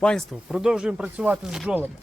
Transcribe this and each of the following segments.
Панство, продовжуємо працювати з бджолами.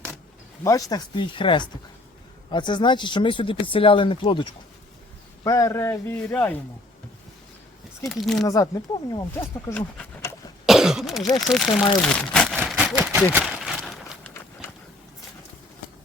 Бачите, стоїть хрестик. А це значить, що ми сюди підселяли неплодочку. Перевіряємо. Скільки днів назад не пам'ятаю, вам чесно кажу. Ну, вже щось це має бути. Ох ти.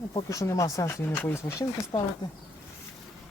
Ну, поки що нема сенсу і якоїсь вощинки ставити.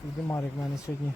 Димарик в мене сьогодні.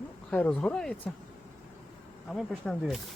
Ну, хай розгорається. А ми почнемо дивитися.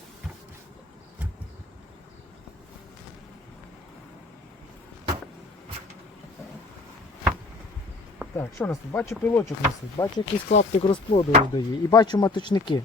Так, що у нас тут? Бачу пилочок несуть, бачу якийсь клаптик розплоду роздає і бачу маточники.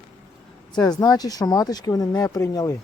Це значить, що маточки вони не прийняли.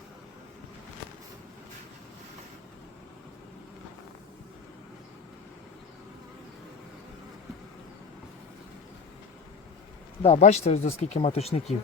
Да, бачите, ось до скільки маточників.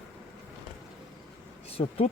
Все, тут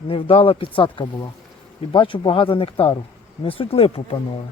невдала підсадка була. І бачу багато нектару. Несуть липу, панове.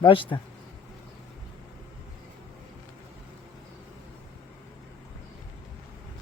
Бачите?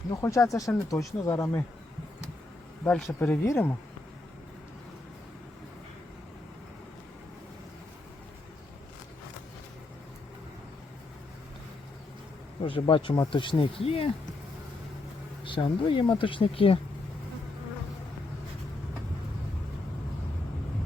Ну, хоча це ще не точно, зараз ми далі перевіримо. Вже бачу, маточник є. Шанду є маточники.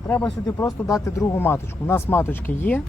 Треба сюди просто дати другу маточку. У нас маточки є.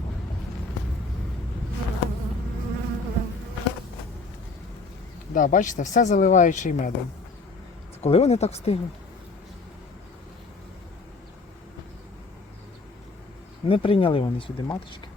Да, бачите, все заливаючи медом. Це коли вони так встигли? Не прийняли вони сюди маточки.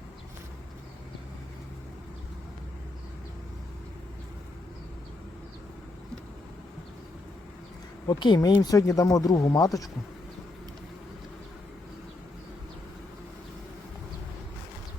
Окей, ми їм сьогодні дамо другу маточку.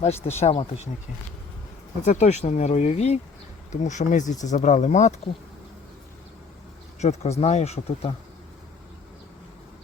Бачите, ще маточники. Ну це точно не ройові, тому що ми звідси забрали матку. Чітко знаю, що тут.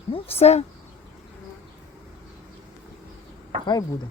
Ну, все. Хай буде.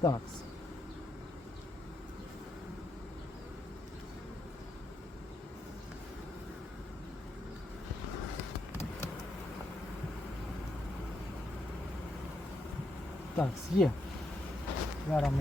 Так. Так, є. Зараз ми.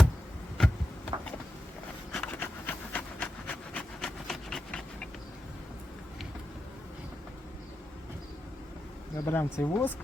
Заберемо цей воск.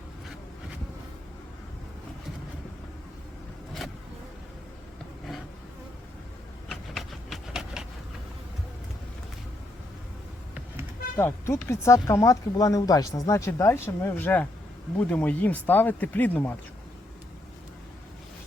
Так, тут підсадка матки була неудачна. Значить, далі ми вже будемо їм ставити плідну маточку.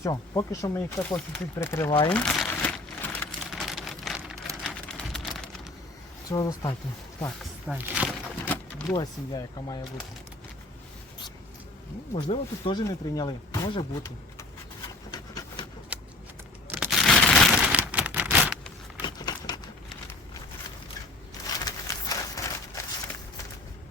Все, поки що ми їх також чуть прикриваємо. Цього достатньо. Так, стань. Друга сім'я, яка має бути. Ну, можливо, тут теж не прийняли. Може бути.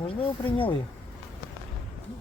Можливо, прийняли.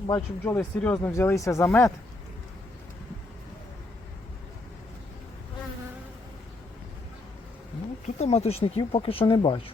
Бачу, бджоли серйозно взялися за мед. Ну, тут маточників поки що не бачу.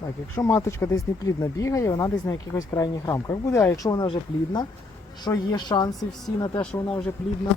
Так, якщо маточка десь не плідна бігає, вона десь на якихось крайніх рамках буде, а якщо вона вже плідна, що є шанси всі на те, що вона вже плідна.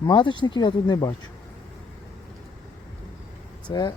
Маточників я тут не бачу. Це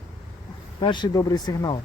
перший добрий сигнал.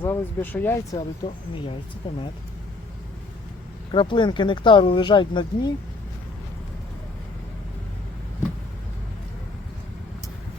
Казалось би, що яйця, але то не яйця, то мед. Краплинки нектару лежать на дні.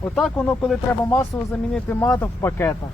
Отак воно, коли треба масово замінити мат в пакетах.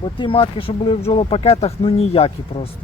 Бо ті матки, що були в бджолопакетах, ну ніякі просто.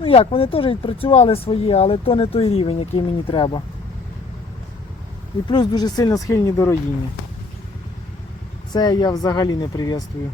Ну як, вони теж відпрацювали свої, але то не той рівень, який мені треба. І плюс дуже сильно схильні до роїння. Це я взагалі не привітствую.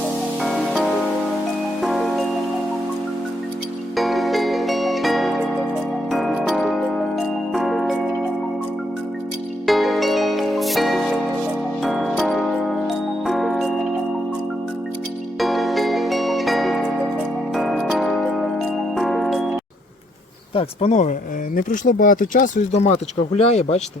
Так, панове, е, не пройшло багато часу, ось до маточка гуляє, бачите?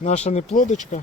Наша неплодочка.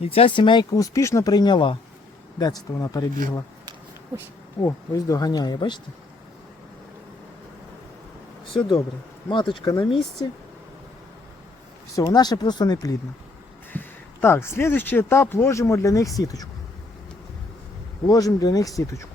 І ця сімейка успішно прийняла. Де це вона перебігла? Ось. О, ось доганяє, бачите? Все добре. Маточка на місці. Все, вона ще просто не плідна. Так, слідуючий етап ложимо для них сіточку. Ложимо для них сіточку.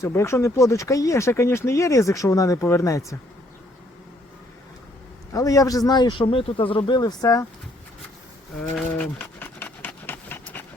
Все, бо якщо не плодочка є, ще, звісно, є ризик, що вона не повернеться. Але я вже знаю, що ми тут зробили все. Е,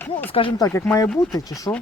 ну, скажімо так, як має бути, чи що.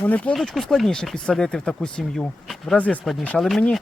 Вони плодочку складніше підсадити в таку сім'ю. В рази складніше. Але мені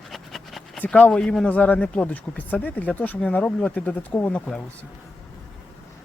цікаво іменно зараз не плодочку підсадити, для того, щоб не нароблювати додатково нуклеусів.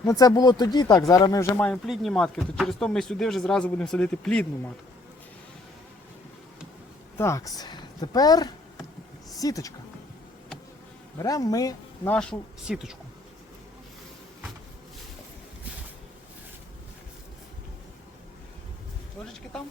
Ну це було тоді так, зараз ми вже маємо плідні матки, то через то ми сюди вже зразу будемо садити плідну матку. Так, тепер сіточка. Беремо ми нашу сіточку. Ложечки там?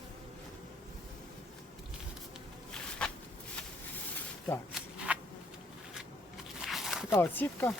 Так. Така от сітка.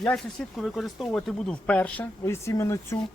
Я цю сітку використовувати буду вперше, ось іменно цю.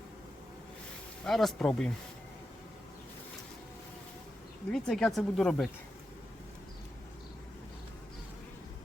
Зараз спробуємо. Дивіться, як я це буду робити.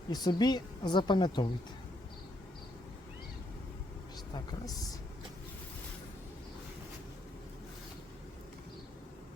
І собі запам'ятовуйте. Ось так раз.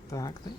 Так, так.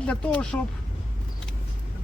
Для того, щоб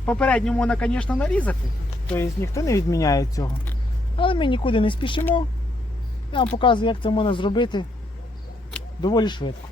попередньо можна, звісно, нарізати. Тобто ніхто не відміняє цього. Але ми нікуди не спішимо. Я вам показую, як це можна зробити доволі швидко.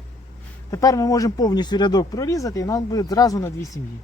Тепер ми можемо повністю рядок прорізати і нам буде зразу на дві сім'ї.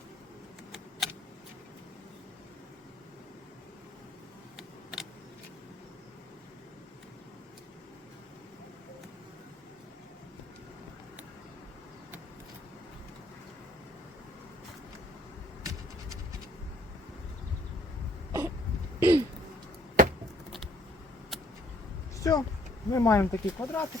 Все, ми маємо такий квадратик.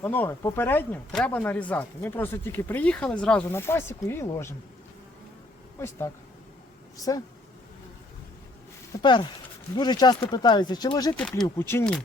Панове, попередньо треба нарізати. Ми просто тільки приїхали зразу на пасіку і ложимо. Ось так. Все. Тепер дуже часто питаються, чи ложити плівку, чи ні.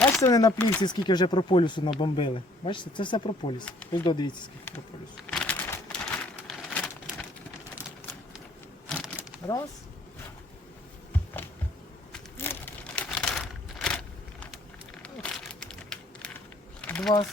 Бачите, вони на плівці, скільки вже прополісу набомбили. Бачите, це все прополіс. Ось додивіться, скільки прополісу. Раз. Два.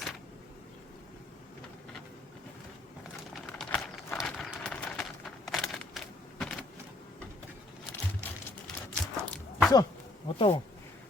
Все, готово.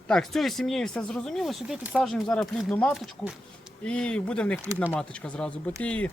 Так, з цією сім'єю все зрозуміло. Сюди підсаджуємо зараз плідну маточку і буде в них плідна маточка зразу. Бо ті,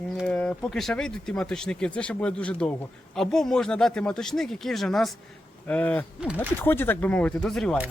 е, поки ще вийдуть ті маточники, це ще буде дуже довго. Або можна дати маточник, який вже в нас е, ну, на підході, так би мовити, дозріває.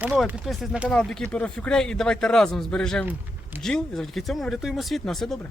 Панове, підписуйтесь на канал Beekeeper of Ukraine і давайте разом збережемо бджіл і завдяки цьому врятуємо світ. На все добре.